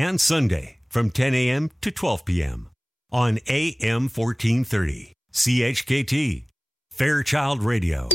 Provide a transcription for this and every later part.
and Sunday from 10 a.m. to 12 p.m. on AM 1430. CHKT, Fairchild Radio.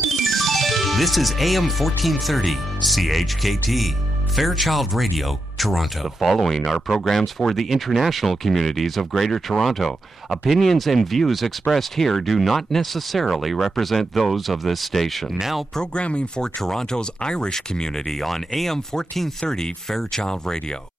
This is AM 1430, CHKT, Fairchild Radio, Toronto. The following are programs for the international communities of Greater Toronto. Opinions and views expressed here do not necessarily represent those of this station. Now, programming for Toronto's Irish community on AM 1430, Fairchild Radio.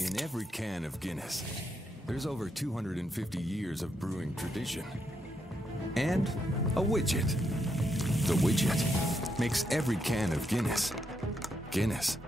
In every can of Guinness, there's over 250 years of brewing tradition. And a widget. The widget makes every can of Guinness Guinness.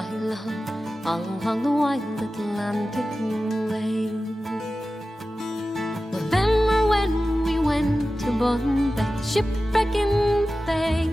My love? All along the wild Atlantic way. Remember when we went to Bombay, shipwreck in the bay?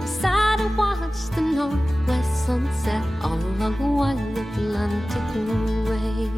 We sat and watched the northwest sunset all along the wild Atlantic way.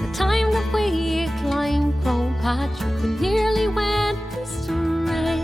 The time that we climbed Crow Patch, we nearly went astray.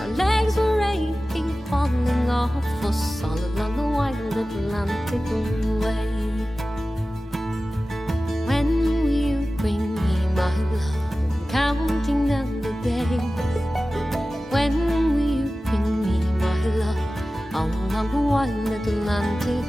Our legs were aching, falling off us all along the wild Atlantic way. When will you bring me my love? Counting down the days. When will you bring me my love? All along the wild Atlantic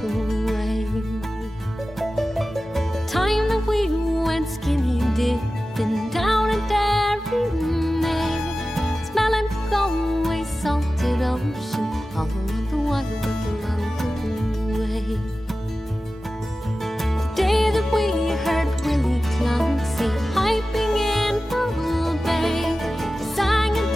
way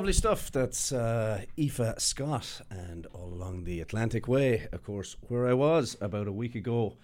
lovely stuff. That's uh, Aoife Scott and All Along the Atlantic Way, of course, where I was about a week ago.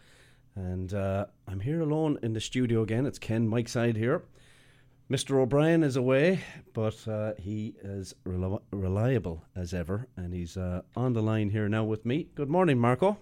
And uh, I'm here alone in the studio again. It's Ken Mike Side here. Mr. O'Brien is away, but uh, he is rel- reliable as ever, and he's uh, on the line here now with me. Good morning, Marco.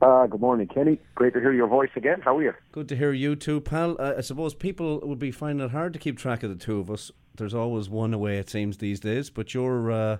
Uh, good morning, Kenny. Great to hear your voice again. How are you? Good to hear you too, pal. Uh, I suppose people would be finding it hard to keep track of the two of us. There's always one away, it seems, these days. But you're uh,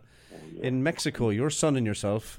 in Mexico. Your son and yourself.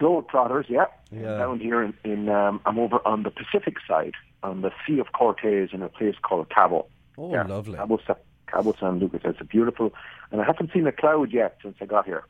Globetrotters, yeah. Yeah. Down here in, in um, I'm over on the Pacific side, on the Sea of Cortez, in a place called Cabo. Oh, yeah. lovely. Cabo, Sa- Cabo San Lucas. It's a beautiful, and I haven't seen a cloud yet since I got here.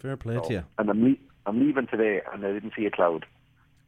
Fair play So- to you. And I'm, le- I'm leaving today, and I didn't see a cloud.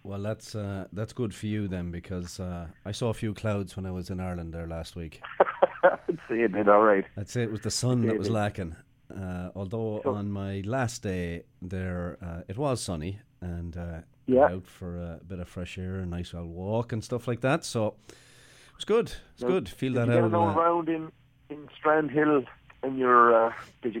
Well, that's uh, that's good for you then, because uh, I saw a few clouds when I was in Ireland there last week. Seeing it, all right. I'd say it was the sun that was lacking. Uh, although So- on my last day there, uh, it was sunny and uh, Yeah. out for a bit of fresh air, a nice old walk and stuff like that. So it was good. It's good. Feel Did that you get out. an old round in, in Strandhill in your? Uh, did you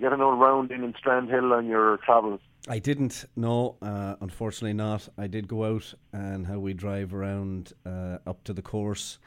get an old round in in Strandhill on your travels? I didn't. No, uh, unfortunately not. I did go out and how we drive around uh, up to the course,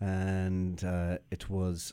and uh, it was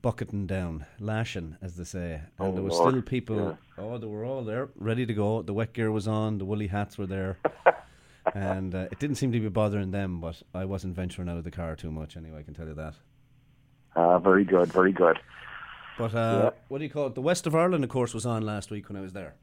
bucketing down, lashing, as they say. And Oh, there were Lord. still people. Oh, they were all there, ready to go. The wet gear was on. The woolly hats were there. and uh, it didn't seem to be bothering them, but I wasn't venturing out of the car too much anyway. I can tell you that. Ah, very good, very good. But uh, Yeah. what do you call it? The West of Ireland, of course, was on last week when I was there.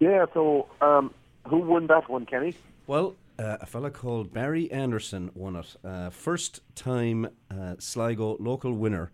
Yeah. So, um, who won that one, Kenny? Well, uh, a fella called Barry Anderson won it. Uh, first time uh, Sligo local winner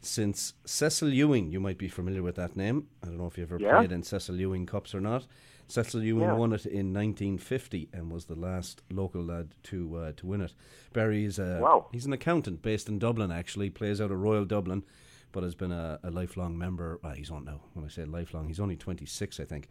since Cecil Ewing. You might be familiar with that name. I don't know if you've ever Yeah. played in Cecil Ewing Cups or not. Cecil Ewing Yeah. won it in 1950 and was the last local lad to uh, to win it. Barry is a Wow. he's an accountant based in Dublin. Actually, plays out of Royal Dublin, but has been a, a lifelong member. Well, he's on now. When I say lifelong, he's only 26, I think.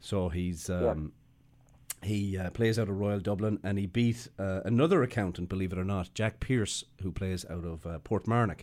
So he's um, he uh, plays out of Royal Dublin, and he beat uh, another accountant, believe it or not, Jack Pierse, who plays out of uh, Portmarnock.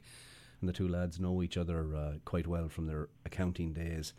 And the two lads know each other uh, quite well from their accounting days.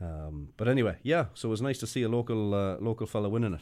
Um, but anyway, yeah. So it was nice to see a local uh, local fella winning it.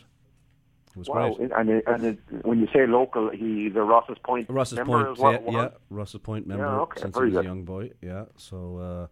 It was Wow. great. And, it, and it, when you say local, he's a Rosses Point Ross's member Point, as well. yeah, yeah, Rosses Point member okay, since he was a young boy. Yeah, so uh,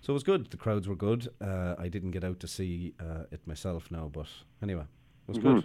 so it was good. The crowds were good. Uh, I didn't get out to see uh, it myself now, but anyway, it was good.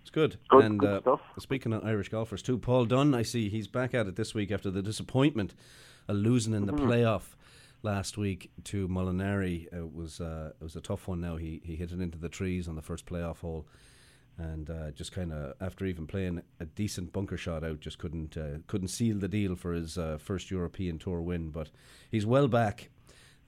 It's good. Mm-hmm. Good- and good uh, speaking of Irish golfers too, Paul Dunne, I see he's back at it this week after the disappointment of losing in the Mm-hmm. playoff last week to Molinari. It was uh, it was a tough one. Now he he hit it into the trees on the first playoff hole and uh, just kind of after even playing a decent bunker shot out, just couldn't uh, couldn't seal the deal for his uh, first European Tour win. But he's well back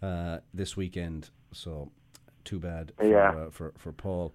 uh, this weekend, so too bad for, Yeah. uh, for for Paul.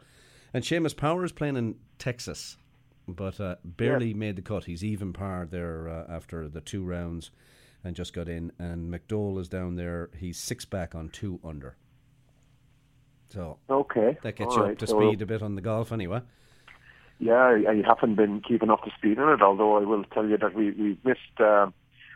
And Seamus Power is playing in Texas, but uh, barely made the cut. He's even par there uh, after the two rounds, and just got in. And McDowell is down there. He's six back on two under. So Okay. that gets all you right, up to so- speed a bit on the golf, anyway. Yeah, I, I haven't been keeping up to speed on it. Although I will tell you that we we missed uh,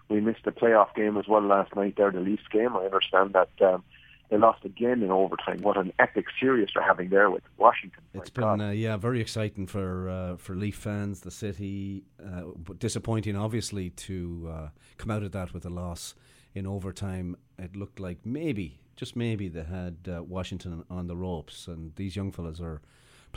we missed the playoff game as well last night. There, the Leafs game. I understand that um, they lost again in overtime. What an epic series they're having there with Washington. It's My been uh, yeah very exciting for uh, for Leaf fans, the city. Uh, but disappointing, obviously, to uh, come out of that with a loss in overtime. It looked like maybe, just maybe, they had uh, Washington on the ropes, and these young fellas are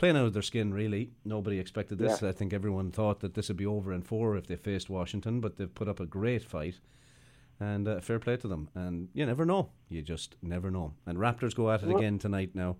playing out of their skin. Really, nobody expected this. Yeah. I think everyone thought that this would be over in four if they faced Washington, but they've put up a great fight. And uh, fair play to them. And you never know. You just never know. And Raptors go at it again tonight now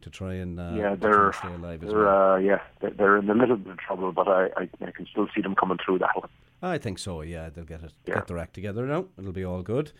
to try and uh, yeah, they're stay alive as they're well. uh, yeah they're, they're in a little bit of trouble, but I, I I can still see them coming through that one. I think so. Yeah, they'll get it, Yeah. get their act together now. It'll be all good.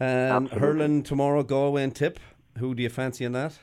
Um, Absolutely. hurling tomorrow, Galway and Tip. Who do you fancy in that?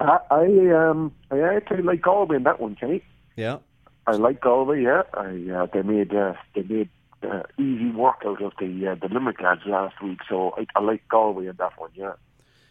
I, I um I actually like Galway in that one, Kenny. Yeah, I like Galway. Yeah, I uh, they made uh, they made uh, easy work out of the uh, the Limerick lads last week, so I, I like Galway in that one. Yeah,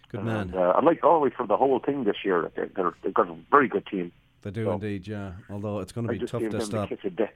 good and, man. uh, I like Galway for the whole thing this year. They, they're, they've got a very good team. they do so- indeed. Yeah, although it's going to be tough to stop. the kiss of death.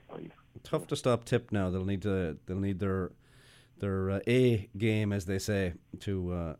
Tough to stop Tip now. They'll need to. They'll need their their uh, A game, as they say, to uh,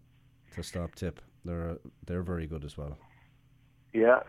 to stop Tip. They're they're very good as well. Yeah,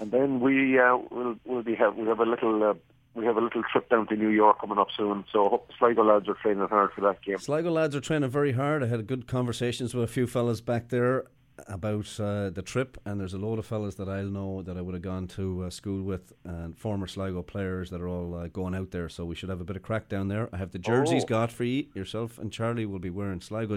and then we uh, will will be have we have a little uh, we have a little trip down to New York coming up soon. So Sligo lads are training hard for that game. Sligo lads are training very hard. I had a good conversations with a few fellas back there. about uh, the trip, and there's a load of fellas that I'll know that I would have gone to uh, school with, and former Sligo players that are all uh, going out there. So we should have a bit of crack down there. I have the jerseys Oh. got for you. Yourself and Charlie will be wearing Sligo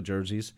jerseys.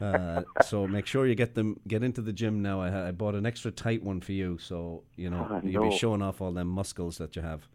Uh, so make sure you get them. Get into the gym now. I, I bought an extra tight one for you, so you know Ah, you'll be showing off all them muscles that you have.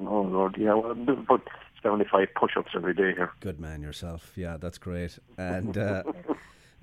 Oh Lord, yeah. Well, about seventy-five push-ups every day here. Good man yourself. Yeah, that's great. And uh,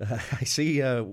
I see uh,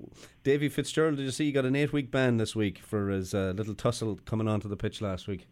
Davy Fitzgerald. Did you see he got an eight-week ban this week for his uh, little tussle coming onto the pitch last week?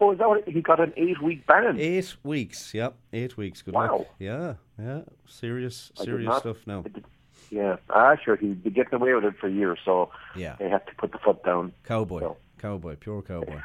Oh, is that what he got an eight-week ban? Eight weeks. Yep, eight weeks. Good Wow. luck. Yeah, yeah. Serious, serious not- stuff now. Did- Yeah, ah, sure. He'd be getting away with it for years, so Yeah, they have to put the foot down. cowboy, So- cowboy, pure cowboy.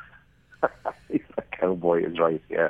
He's a cowboy, is right. Yeah.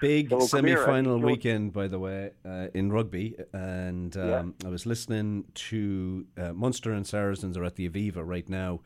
Big So, semi-final you'll- weekend, by the way, uh, in rugby. And um, I was listening to uh, Munster and Saracens are at the Aviva right now.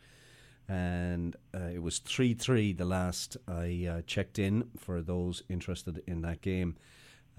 And uh, it was 3 3 the last I uh, checked in for those interested in that game.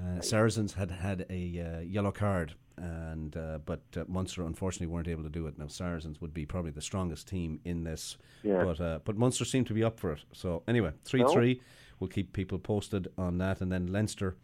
Uh, Saracens had had a uh, yellow card, and uh, but uh, Munster unfortunately weren't able to do it. Now Saracens would be probably the strongest team in this, Yeah. but uh, but Munster seemed to be up for it. So anyway, three three. We'll keep people posted on that, and then Leinster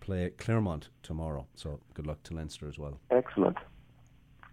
play Clermont tomorrow. So good luck to Leinster as well. Excellent.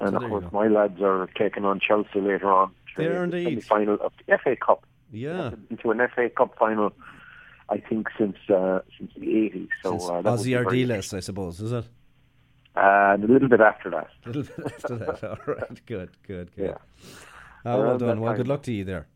And So of course, my lads are taking on Chelsea later on. They are indeed. Final of the FA Cup. Yeah, Into an FA Cup final, I think since uh, since the eighties. So Since uh, that would be Ossie Ardiles, I suppose, is it? Uh, and a little bit after that. A little bit after that. All right, good, good, good. Yeah. Oh, well done. Well, good luck to you there.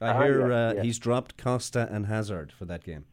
I Ah, hear yeah, uh, yeah. he's dropped Costa and Hazard for that game.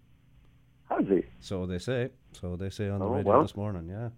Has he? So they say. So they say on the Oh, radio well. this morning. Yeah.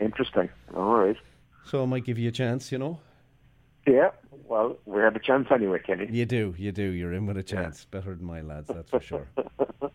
Interesting. All right. So I might give you a chance, you know. Yeah. Well, we have a chance anyway, Kenny. You do, you do. You're in with a chance. Better than my lads, that's for sure.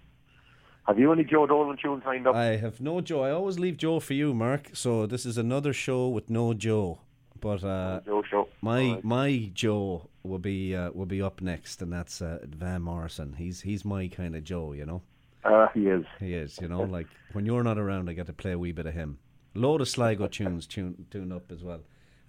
Have you any Joe Dolan tunes lined up? I have no Joe. I always leave Joe for you, Mark. So this is another show with no Joe. But uh, Joe show. my right. my Joe will be uh, will be up next, and that's uh, Van Morrison. He's he's my kind of Joe, you know. Uh, he is. He is, you know. Like when you're not around, I get to play a wee bit of him. Load of Sligo tunes tune, tuned up as well,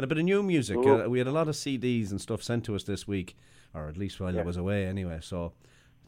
and a bit of new music. Cool. Uh, we had a lot of CDs and stuff sent to us this week, or at least while I was away, anyway. So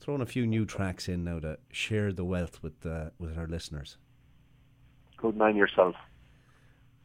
throwing a few new tracks in now to share the wealth with uh, with our listeners. Good man yourself.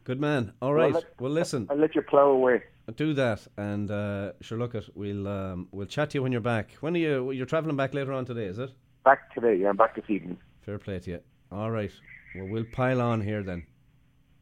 Good man. All right. Well, let- Well, listen, I'll let you plough away. do that, and uh, sure, look it. We'll um, we'll chat to you when you're back. When are you? You're travelling back later on today, is it? Back today. Yeah, I'm back this evening. Fair play to you. All right. Well, we'll pile on here then.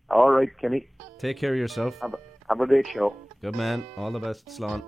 All right, Kenny. Take care of yourself. Have a, have a great show. Good man. All the best, Slán.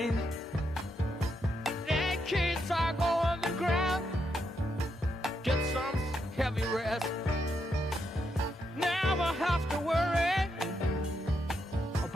Don't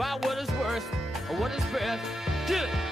about what is worst or what is best. Do it.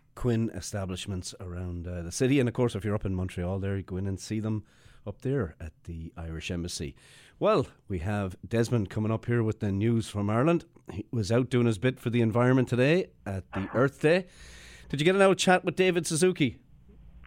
Quinn establishments around uh, the city. And of course, if you're up in Montreal there, you go in and see them up there at the Irish Embassy. Well, we have Desmond coming up here with the news from Ireland. He was out doing his bit for the environment today at the Earth Day. Did you get an out chat with David Suzuki?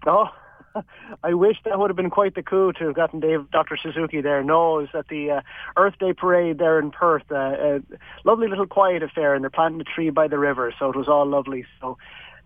Oh, I wish that would have been quite the coup to have gotten Dave, Dr. Suzuki there. No, it was at the uh, Earth Day parade there in Perth. Uh, a lovely little quiet affair, and they're planting a tree by the river, so it was all lovely. So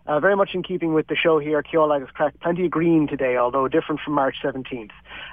uh, very much in keeping with the show here, Ceol agus Craic plenty of green today, although different from March 17th.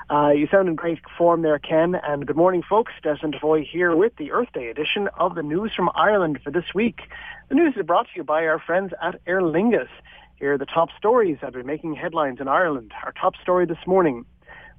Uh, you sound in great form there, Ken, and good morning, folks. Desmond Devoy here with the Earth Day edition of the News from Ireland for this week. The news is brought to you by our friends at Aer Lingus. Here are the top stories that are making headlines in Ireland. Our top story this morning.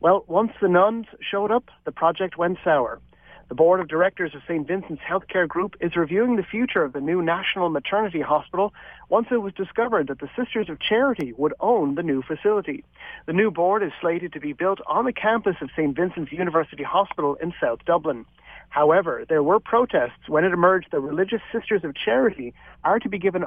Well, once the nuns showed up, the project went sour. The board of directors of St. Vincent's Healthcare Group is reviewing the future of the new National Maternity Hospital once it was discovered that the Sisters of Charity would own the new facility. The new board is slated to be built on the campus of St. Vincent's University Hospital in South Dublin. However, there were protests when it emerged that Religious Sisters of Charity are to be given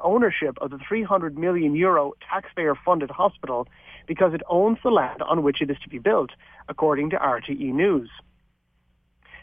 ownership of the 300 million euro taxpayer-funded hospital because it owns the land on which it is to be built, according to RTE News.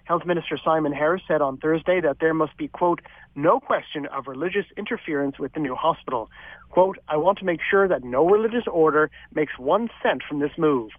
Health Minister Simon Harris said on Thursday that there must be, quote, no question of religious interference with the new hospital. Quote, I want to make sure that no religious order makes one cent from this move.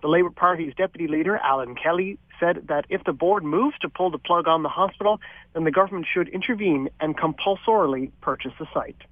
The Labour Party's deputy leader, Alan Kelly, said that if the board moves to pull the plug on the hospital, then the government should intervene and compulsorily purchase the site.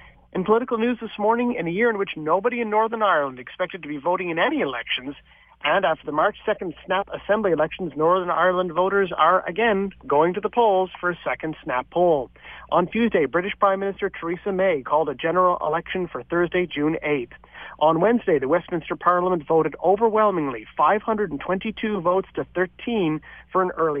In political news this morning, in a year in which nobody in Northern Ireland expected to be voting in any elections, and after the March 2nd snap assembly elections, Northern Ireland voters are again going to the polls for a second snap poll. On Tuesday, British Prime Minister Theresa May called a general election for Thursday, June 8th. On Wednesday, the Westminster Parliament voted overwhelmingly 522 votes to 13 for an early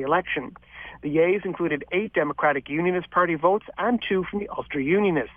election. The yeas included eight Democratic Unionist Party votes and two from the Ulster Unionists.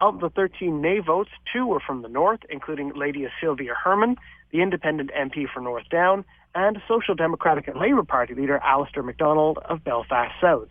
Of the 13 nay votes, two were from the North, including Lady Sylvia Hermon, the independent MP for North Down, and Social Democratic and Labour Party leader Alasdair McDonnell of Belfast South.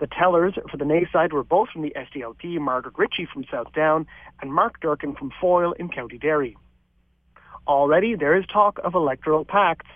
The tellers for the nay side were both from the SDLP, Margaret Ritchie from South Down and Mark Durkan from Foyle in County Derry. Already there is talk of electoral pacts.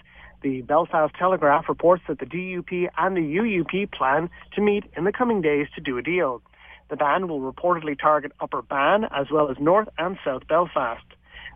The Belfast Telegraph reports that the DUP and the UUP plan to meet in the coming days to do a deal. The ban will reportedly target Upper Bann as well as North and South Belfast.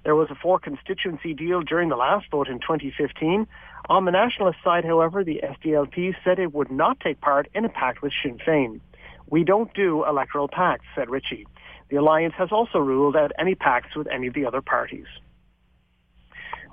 There was a four constituency deal during the last vote in 2015. On the nationalist side, however, the SDLP said it would not take part in a pact with Sinn Féin. We don't do electoral pacts, said Ritchie. The alliance has also ruled out any pacts with any of the other parties.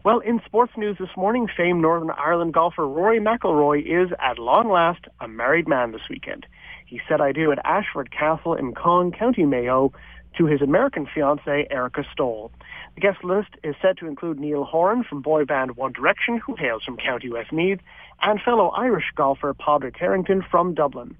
Well, in sports news this morning, famed Northern Ireland golfer Rory McIlroy is, at long last, a married man this weekend. He said I do at Ashford Castle in Cong, County Mayo, to his American fiancée, Erica Stoll. The guest list is said to include Niall Horan from boy band One Direction, who hails from County Westmeath, and fellow Irish golfer Padraig Harrington from Dublin.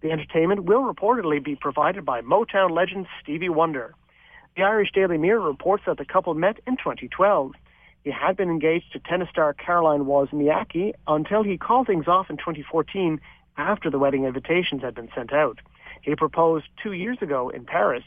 The entertainment will reportedly be provided by Motown legend Stevie Wonder. The Irish Daily Mirror reports that the couple met in 2012. He had been engaged to tennis star Caroline Wozniacki until he called things off in 2014 after the wedding invitations had been sent out. He proposed two years ago in Paris.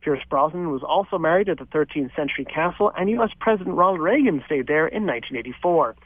Pierce Brosnan was also married at the 13th Century Castle, and U.S. President Ronald Reagan stayed there in 1984.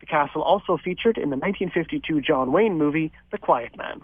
The castle also featured in the 1952 John Wayne movie, The Quiet Man.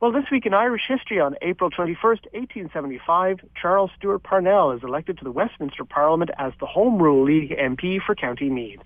Well, this week in Irish history, on April 21st, 1875, Charles Stewart Parnell is elected to the Westminster Parliament as the Home Rule League MP for County Meath.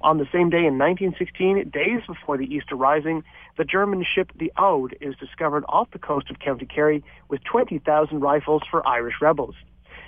On the same day in 1916, days before the Easter Rising, the German ship the Aud is discovered off the coast of County Kerry with 20,000 rifles for Irish rebels.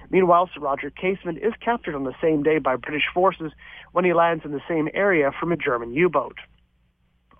Meanwhile, Sir Roger Casement is captured on the same day by British forces when he lands in the same area from a German U-boat.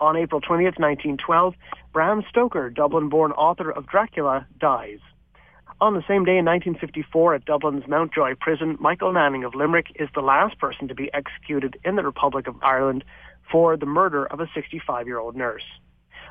On April 20th, 1912, Bram Stoker, Dublin-born author of Dracula, dies. On the same day in 1954 at Dublin's Mountjoy prison, Michael Manning of Limerick is the last person to be executed in the Republic of Ireland for the murder of a 65-year-old nurse.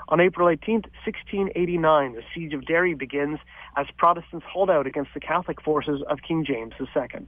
On April 18, 1689, the Siege of Derry begins as Protestants hold out against the Catholic forces of King James II.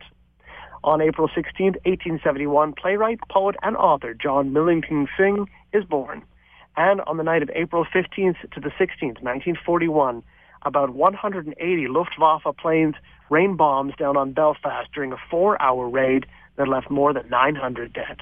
On April 16, 1871, playwright, poet, and author John Millington Synge is born. And on the night of April 15th to the 16th, 1941, about 180 Luftwaffe planes rained bombs down on Belfast during a four-hour raid that left more than 900 dead.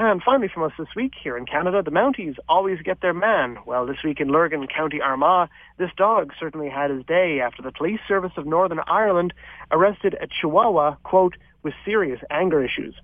And finally from us this week, here in Canada, the Mounties always get their man. Well, this week in Lurgan, County Armagh, this dog certainly had his day after the Police Service of Northern Ireland arrested a Chihuahua, quote, with serious anger issues.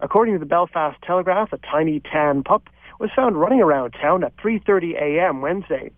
According to the Belfast Telegraph, a tiny tan pup was found running around town at 3.30 a.m. Wednesday.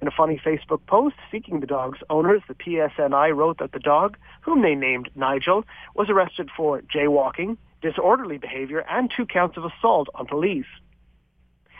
In a funny Facebook post seeking the dog's owners, the PSNI wrote that the dog, whom they named Nigel, was arrested for jaywalking, disorderly behavior, and two counts of assault on police.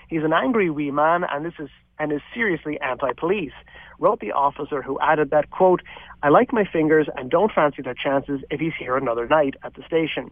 He's an angry wee man, and this is and is seriously anti-police, wrote the officer who added that, quote, I like my fingers and don't fancy their chances if he's here another night at the station.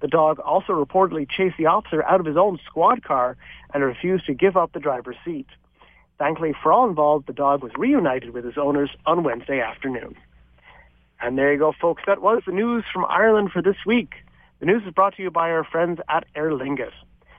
The dog also reportedly chased the officer out of his own squad car and refused to give up the driver's seat. Thankfully for all involved, the dog was reunited with his owners on Wednesday afternoon. And there you go, folks. That was the news from Ireland for this week. The news is brought to you by our friends at Aer Lingus.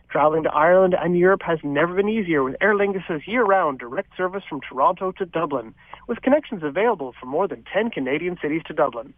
Traveling to Ireland and Europe has never been easier with Aer Lingus' year-round direct service from Toronto to Dublin, with connections available from more than 10 Canadian cities to Dublin.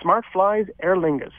Smart flies Aer Lingus.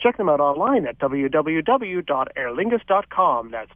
Check them out online at www.aerlingus.com. That's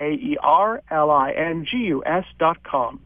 www.aerlingus.com.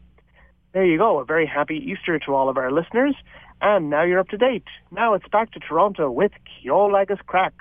There you go. A very happy Easter to all of our listeners. And now you're up to date. Now it's back to Toronto with Ceol agus Craic.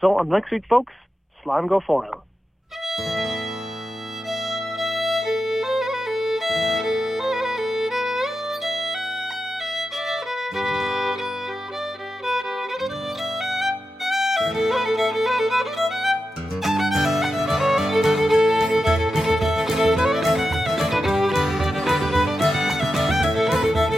So on next week, folks, Slán go foil.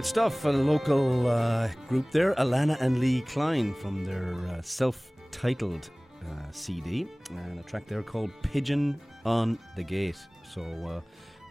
Great stuff. A local uh, group there, Alana and Lee Klein, from their uh, self titled uh, CD, and a track there called Pigeon on the Gate. So, uh,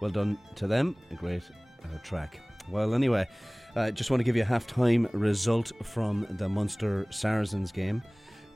well done to them. A great uh, track. Well, anyway, uh, just want to give you a half time result from the Munster Saracens game.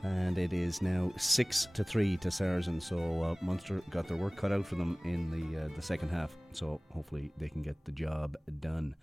And it is now six to three to Saracens. So uh, Munster got their work cut out for them in the the second half. So hopefully they can get the job done.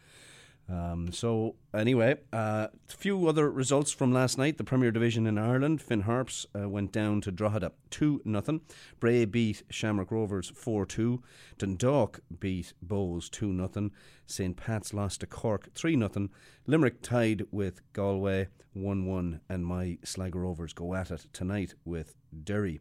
Um, so anyway, a uh, few other results from last night. The Premier Division in Ireland, Finn Harps uh, went down to Drogheda two nothing. Bray beat Shamrock Rovers four two. Dundalk beat Bohs two nothing. St Pat's lost to Cork three nothing. Limerick tied with Galway one one, and my Sligo Rovers go at it tonight with Derry.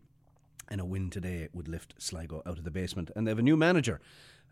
And a win today would lift Sligo out of the basement. And they have a new manager,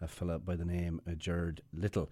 a fella by the name of Gerard Lyttle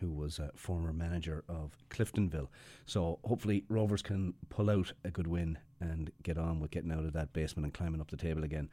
who was a former manager of Cliftonville. So hopefully Rovers can pull out a good win and get on with getting out of that basement and climbing up the table again.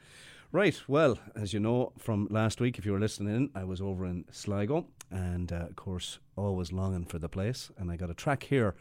Right, well, as you know from last week, if you were listening in, I was over in Sligo and, uh, of course, always longing for the place. And I got a track here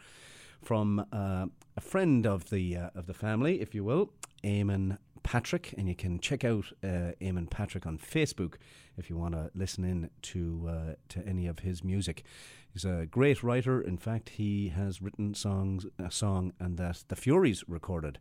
from uh, a friend of the uh, of the family, if you will, Eamon Patrick, and you can check out uh, Eamon Patrick on Facebook if you want to listen in to uh, to any of his music. He's a great writer. In fact, he has written songs, a song, and that the Fureys recorded.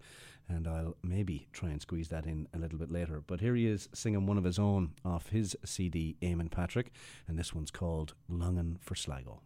And I'll maybe try and squeeze that in a little bit later. But here he is singing one of his own off his CD, Eamon Patrick, and this one's called Longing for Sligo.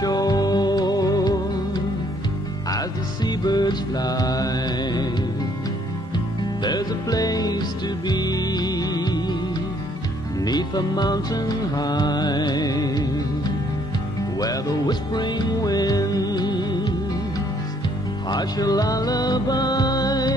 Shore as the seabirds fly. There's a place to be neath a mountain high where the whispering winds hush a lullaby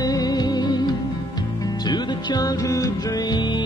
to the childhood dreams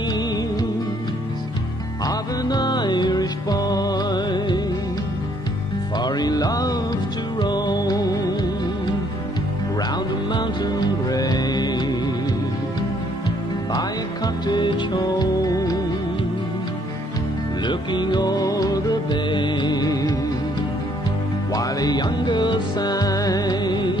sang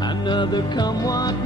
another come what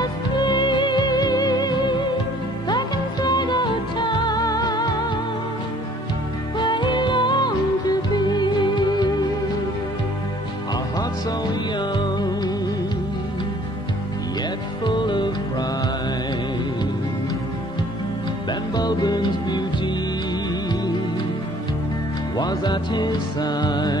was at his side,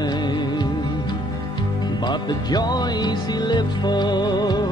but the joys he lived for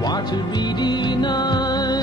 were to be denied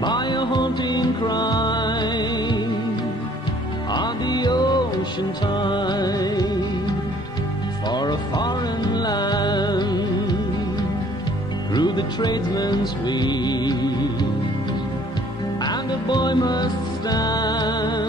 by a haunting cry on the ocean tide for a foreign land through the tradesman's wheat? And a boy must stand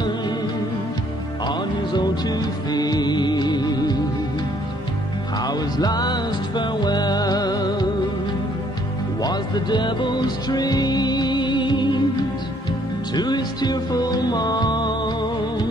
how his last farewell was the devil's treat to his tearful mom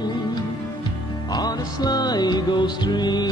on a Sligo stream.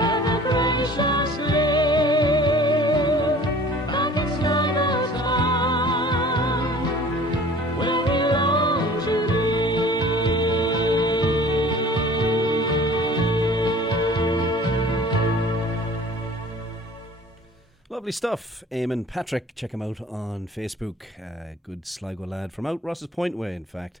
Lovely stuff. Eamon Patrick, check him out on Facebook. Uh, good Sligo lad from out Rosses Point way, in fact.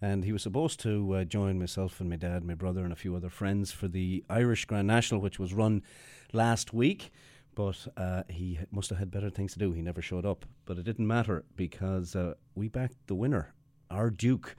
And he was supposed to uh, join myself and my dad, my brother, and a few other friends for the Irish Grand National, which was run last week. But uh, he must have had better things to do. He never showed up. But it didn't matter because uh, we backed the winner, our Duke.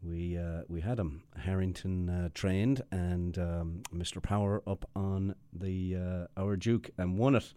We uh, we had him Harrington uh, trained and um, Mr. Power up on the uh, our Duke and won it.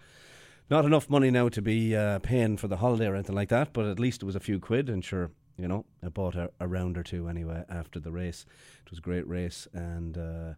Not enough money now to be uh, paying for the holiday or anything like that, but at least it was a few quid. And sure, you know, I bought a, a round or two anyway after the race. It was a great race, and uh,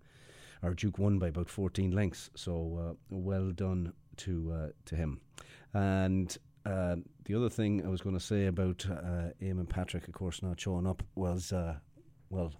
our Duke won by about 14 lengths. So uh, well done to uh, to him. And uh, the other thing I was going to say about uh, Eamon Patrick, of course, not showing up was, uh, well,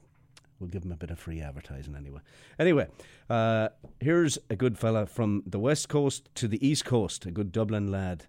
we'll give him a bit of free advertising anyway. Anyway, uh, here's a good fella from the west coast to the east coast, a good Dublin lad,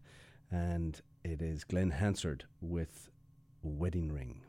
and it is Glen Hansard with Wedding Ring.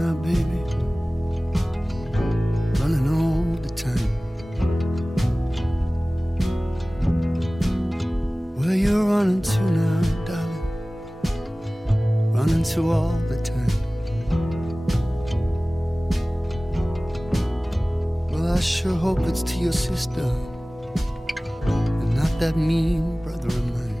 That mean brother of mine.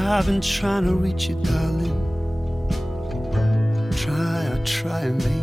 I've been trying to reach you, darling. Try, I try in vain.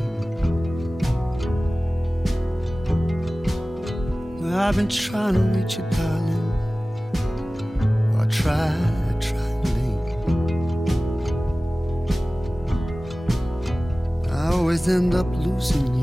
I've been trying to reach you, darling. I try, I try in vain. I always end up losing you.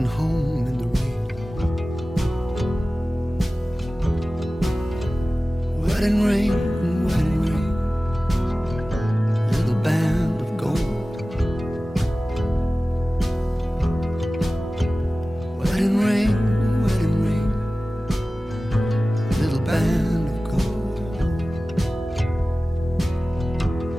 Walking home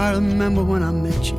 I remember when I met you.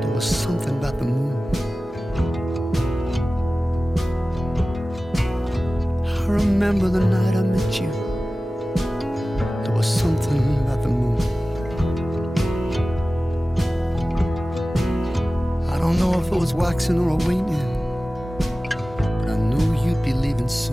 There was something about the moon. I remember the night I met you. There was something about the moon. I don't know if it was waxing or waning, but I knew you'd be leaving soon.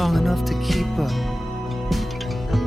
Strong enough to keep her,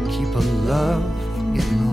keep her love from getting?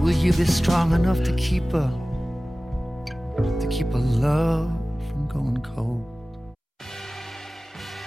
Will you be strong enough to keep her, to keep her love from going cold?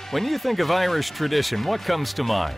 When you think of Irish tradition, what comes to mind?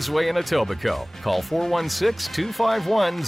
Queensway in Etobicoke. Call 416 251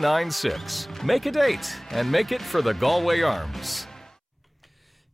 0096. Make a date and make it for the Galway Arms.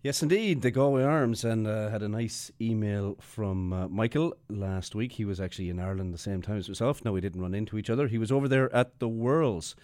Yes, indeed, the Galway Arms, and uh, had a nice email from uh, Michael last week. He was actually in Ireland the same time as myself. No, we didn't run into each other. He was over there at the Worlds,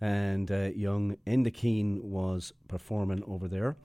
and uh, young Enda Keane was performing over there.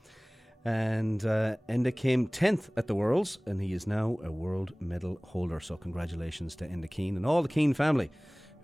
And uh, Enda came 10th at the Worlds, and he is now a world medal holder. So, congratulations to Enda Keane and all the Keane family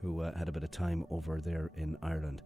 who uh, had a bit of time over there in Ireland.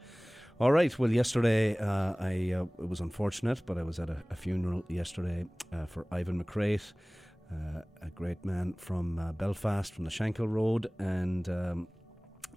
All right. Well, yesterday uh, I uh, it was unfortunate, but I was at a, a funeral yesterday uh, for Ivan McCrate, uh, a great man from uh, Belfast, from the Shankill Road, and um,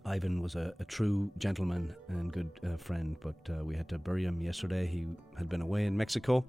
Ivan was a, a true gentleman and good uh, friend. But we had to bury him yesterday. He had been away in Mexico,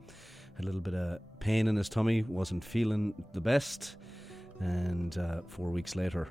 a little bit of pain in his tummy, wasn't feeling the best, and four weeks later.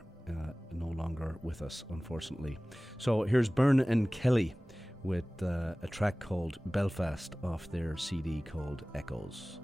no longer with us, unfortunately. So here's Byrne and Kelly with uh, a track called Belfast off their CD called Echoes.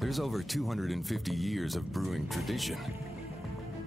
There's over 250 years of brewing tradition.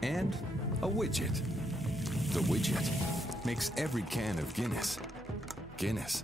And a widget. The widget makes every can of Guinness Guinness.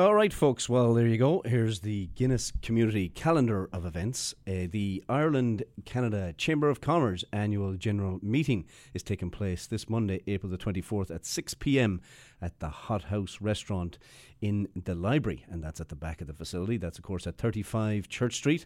All right, folks. Well, there you go. Here's the Guinness Community Calendar of Events. Uh, the Ireland Canada Chamber of Commerce annual general meeting is taking place this Monday, April the 24th at 6 p.m. at the Hot House restaurant in the library. And that's at the back of the facility. That's, of course, at 35 Church Street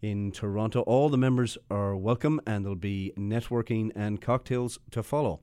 in Toronto. All the members are welcome and there'll be networking and cocktails to follow.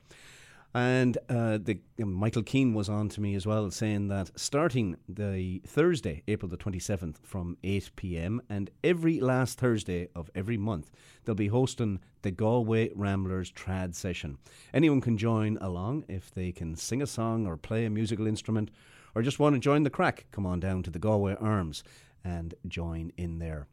And uh, the Michael Keane was on to me as well, saying that starting the Thursday, April the 27th, from 8 p.m., and every last Thursday of every month, they'll be hosting the Galway Ramblers trad session. Anyone can join along if they can sing a song or play a musical instrument or just want to join the crack. Come on down to the Galway Arms and join in there.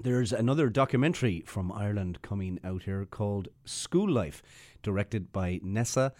There's another documentary from Ireland coming out here called School Life, directed by Neasa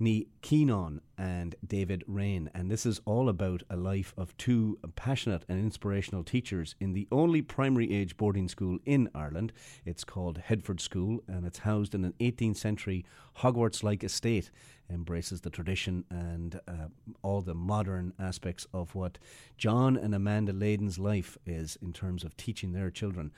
Ní Chianáin and David Rane. And this is all about a life of two passionate and inspirational teachers in the only primary age boarding school in Ireland. It's called Headford School and it's housed in an 18th century Hogwarts like estate. Embraces the tradition and uh, all the modern aspects of what John and Amanda Leyden's life is in terms of teaching their children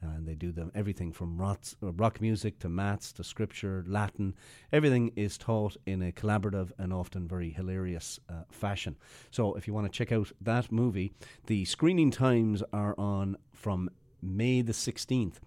and they do them everything from rock, rock music to maths to scripture, Latin. Everything is taught in a collaborative and often very hilarious uh, fashion. So, if you want to check out that movie, the screening times are on from May the sixteenth.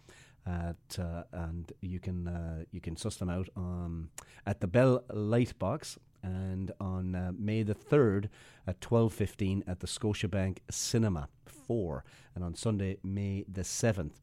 At uh, and you can uh, you can suss them out on at the Bell Lightbox and on uh, May the 3rd at 12.15 at the Scotiabank Cinema 4 and on Sunday May the 7th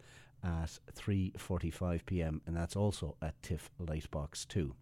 at 3:45 p.m. and that's also at TIFF Lightbox 2.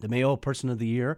The Mayo Person of the Year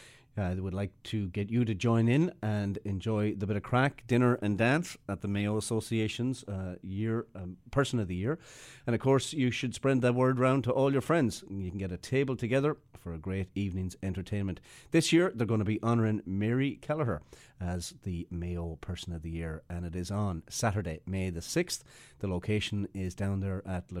they would like to get you to join in and enjoy the bit of crack, dinner, and dance at the Mayo Association's uh, year um, Person of the Year. And of course, you should spread that word around to all your friends. You can get a table together for a great evening's entertainment. This year, they're going to be honouring Mary Kelleher as the Mayo Person of the Year, and it is on Saturday, May the 6th. The location is down there at Le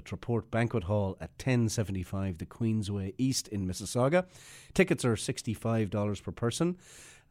Treport Banquet Hall at 1075 the Queensway East in Mississauga. Tickets are $65 per person.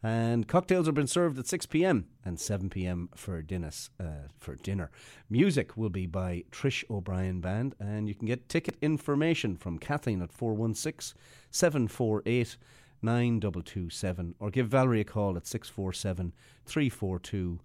And cocktails have been served at 6 p.m. and 7 p.m. for dinner. Uh, for dinner, music will be by Trish O'Brien Band, and you can get ticket information from Kathleen at 416 748 9227 or give Valerie a call at 647 342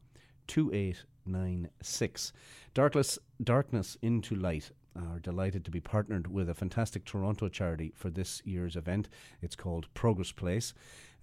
2896. Darkness, Darkness into Light are delighted to be partnered with a fantastic Toronto charity for this year's event. It's called Progress Place.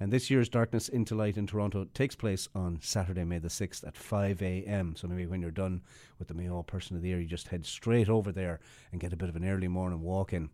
And this year's Darkness into Light in Toronto takes place on Saturday, May the 6th at 5 a.m. So maybe when you're done with the Mayo Person of the Year, you just head straight over there and get a bit of an early morning walk in.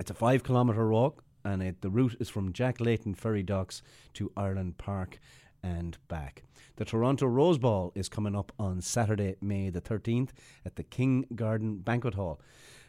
It's a five kilometre walk, and it, the route is from Jack Layton Ferry Docks to Ireland Park and back. The Toronto Rose Ball is coming up on Saturday, May the 13th at the King Garden Banquet Hall,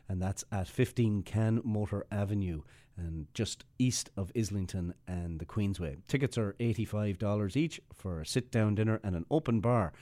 and that's at 15 Canmotor Avenue and just east of Islington and the Queensway. Tickets are $85 each for a sit down dinner and an open bar.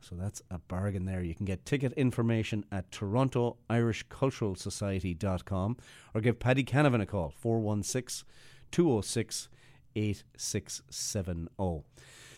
So that's a bargain there. You can get ticket information at torontoirishculturalsociety.com or give Paddy Canavan a call, 416 206 8670.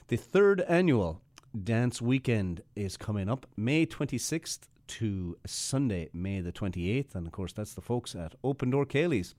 The third annual dance weekend is coming up May 26th to Sunday, May the 28th. And of course, that's the folks at Open Door Cayleys.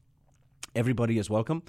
Everybody is welcome.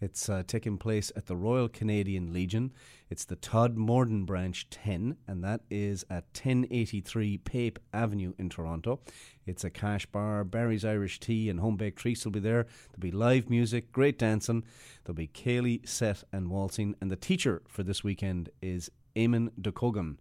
It's uh, taking place at the Royal Canadian Legion. It's the Todmorden Branch 10, and that is at 1083 Pape Avenue in Toronto. It's a cash bar, Barry's Irish Tea, and home baked treats will be there. There'll be live music, great dancing. There'll be Kaylee, set, and waltzing. And the teacher for this weekend is Eamon DeCogan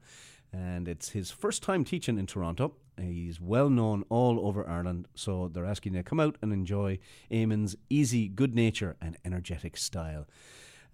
and it's his first time teaching in Toronto. He's well known all over Ireland, so they're asking you to come out and enjoy Eamon's easy, good nature, and energetic style.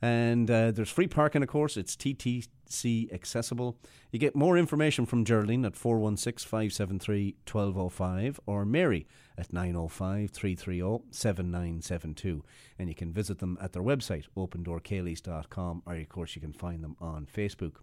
And uh, there's free parking, of course. It's TTC accessible. You get more information from Geraldine at 416 573 1205 or Mary at 905 330 7972. And you can visit them at their website, opendoorcayleys.com, or of course you can find them on Facebook.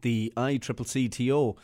The ICCCTO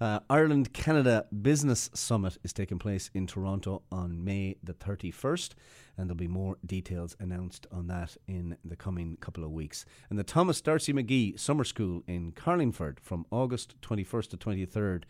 uh, Ireland Canada Business Summit is taking place in Toronto on May the 31st, and there'll be more details announced on that in the coming couple of weeks. And the Thomas D'Arcy McGee Summer School in Carlingford from August 21st to 23rd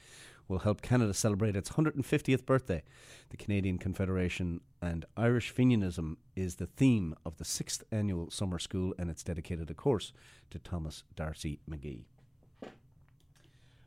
will help Canada celebrate its 150th birthday. The Canadian Confederation and Irish Fenianism is the theme of the sixth annual summer school, and it's dedicated, of course, to Thomas D'Arcy McGee.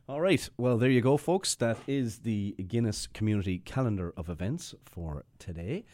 All right. Well, there you go, folks. That is the Guinness Community Calendar of Events for today.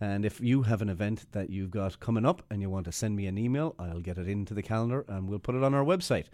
And if you have an event that you've got coming up and you want to send me an email, I'll get it into the calendar and we'll put it on our website,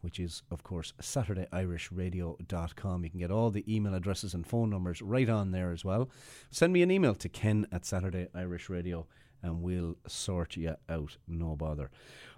which is, of course, SaturdayIrishRadio.com. You can get all the email addresses and phone numbers right on there as well. Send me an email to ken at Saturday Irish Radio and we'll sort you out. No bother.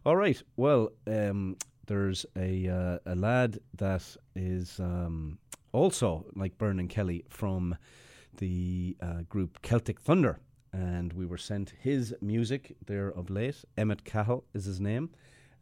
All right. Well, um, there's a uh, a lad that is um, also like Vernon Kelly from the uh, group Celtic Thunder, and we were sent his music there of late. Emmet Cahill is his name,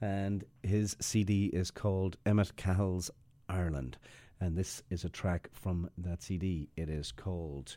and his CD is called Emmet Cahill's Ireland, and this is a track from that CD. It is called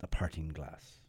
The Parting Glass.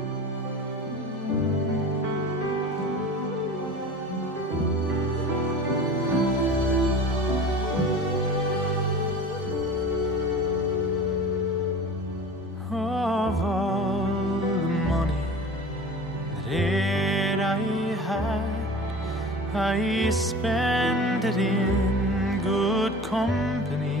I spent it in good company,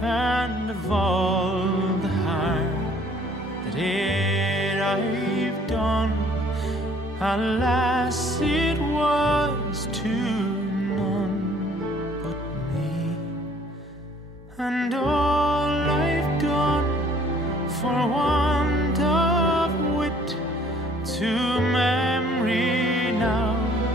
and of all the harm that e'er I've done, alas,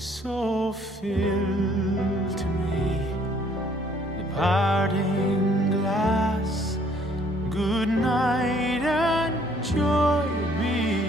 So fill to me the parting glass. Good night and joy be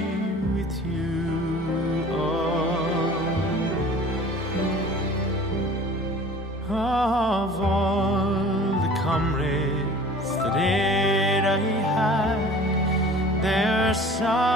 with you all. Of all the comrades that I had, they're sorry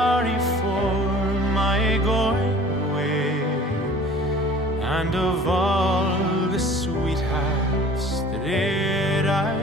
and of all the sweethearts that I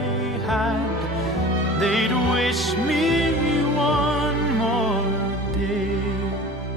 had, they'd wish me one more day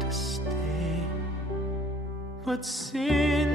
to stay. But since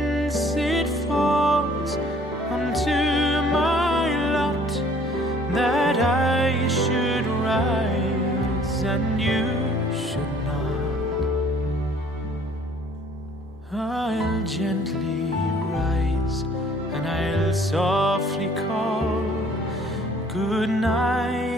good night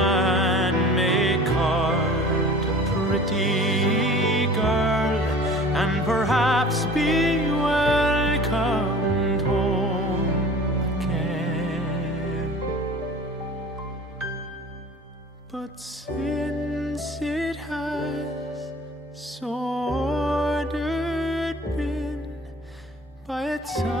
time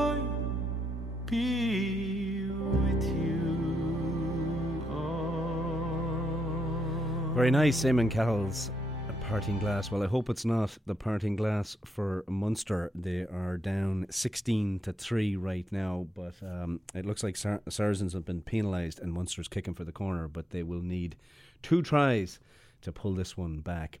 Very nice, Eamon Cahill's parting glass. Well, I hope it's not the parting glass for Munster. They are down 16 to 3 right now, but um, it looks like Sar- Saracens have been penalised and Munster's kicking for the corner, but they will need two tries to pull this one back.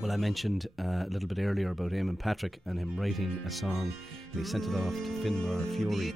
Well, I mentioned uh, a little bit earlier about Eamon Patrick and him writing a song, and he sent it off to Finbar Furey,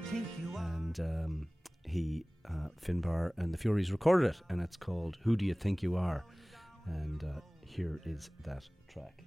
and um, he uh, Finbar and the Fureys recorded it, and it's called "Who Do You Think You Are," and uh, here is that track.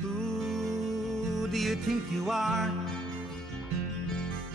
Who do you think you are?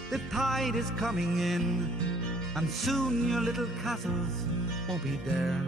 The tide is coming in, and soon your little castles won't be there.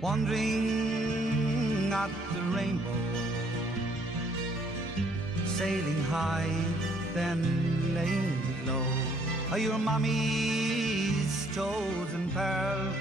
Wandering at the rainbow, sailing high, then laying low. Are your mommy's chosen pearl?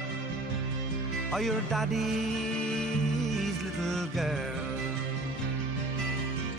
Are your daddy's little girl?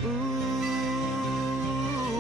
Ooh,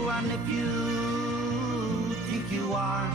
and if you think you are,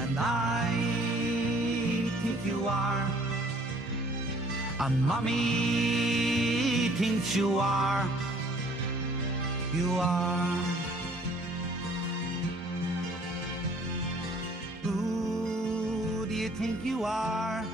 and I think you are, and mommy thinks you are, you are. Think you are?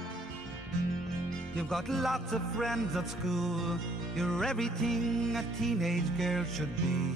You've got lots of friends at school. You're everything a teenage girl should be.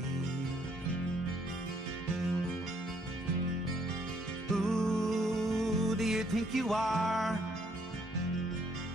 Who do you think you are?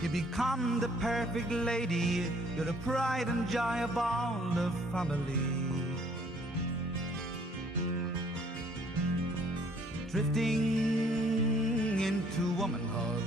You become the perfect lady. You're the pride and joy of all the family. Drifting into womanhood.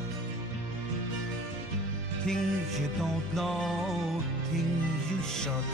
Things you don't know, things you should.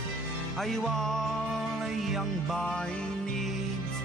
Are you all a young boy needs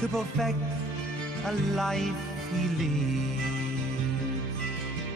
to perfect a life he leads?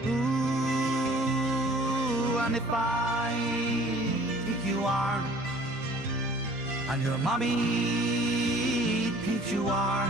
Ooh, and if I think you are, and your mommy thinks you are,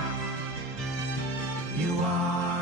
you are.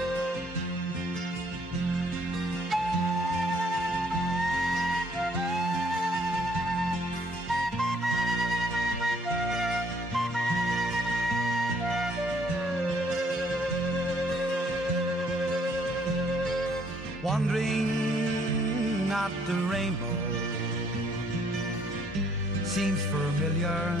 Seems familiar,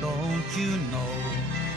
don't you know?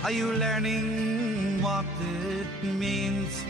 Are you learning what it means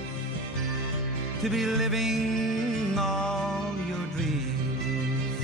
to be living all your dreams?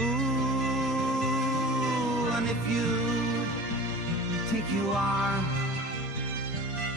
Ooh, and if you think you are,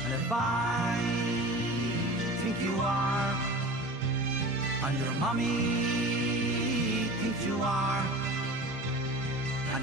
and if I think you are, and your mommy thinks you are,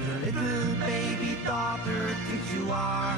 your little baby daughter thinks you are,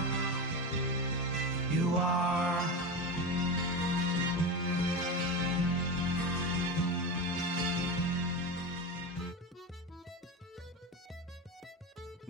you are.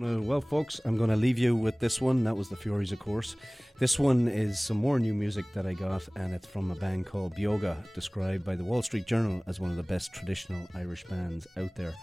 Uh, well, folks, I'm going to leave you with this one. That was the Fureys, of course. This one is some more new music that I got, and it's from a band called Bioga, described by the Wall Street Journal as one of the best traditional Irish bands out there.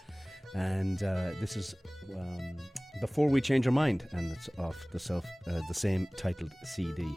And uh, this is um, Before We Change Our Mind, and it's off the, self, uh, the same titled CD.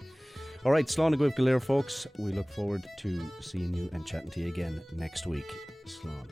All right, Slán agaibh go léir, folks. We look forward to seeing you and chatting to you again next week. Slán.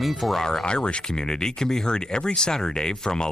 Programming for our Irish community can be heard every Saturday from